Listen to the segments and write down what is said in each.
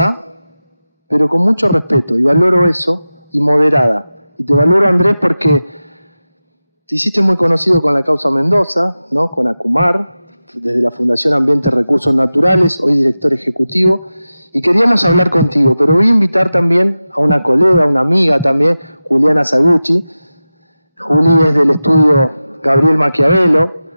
Yeah.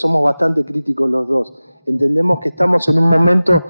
somos bastante críticos nosotros. Entendemos que estamos en un momento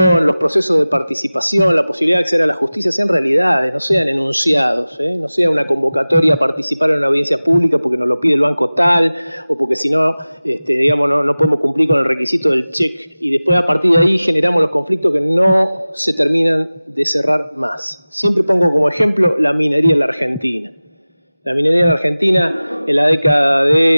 Mm-hmm.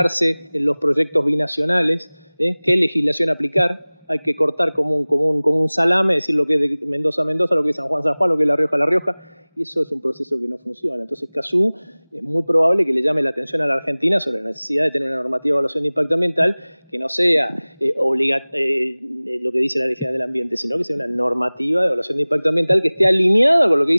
gotta say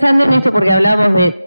Práctica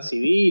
because he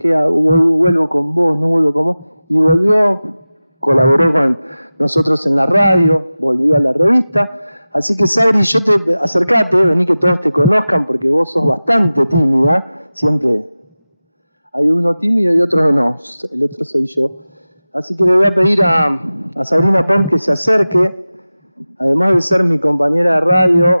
Gracias.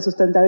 this is the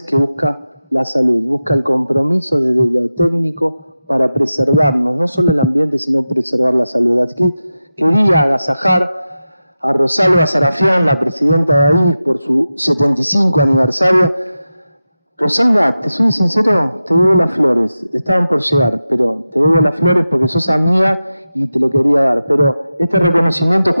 Así que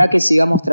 muchísimas gracias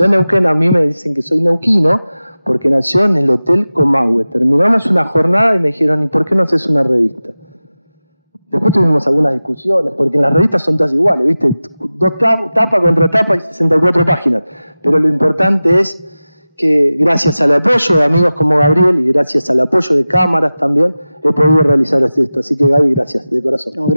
That's what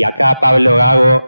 Bueno,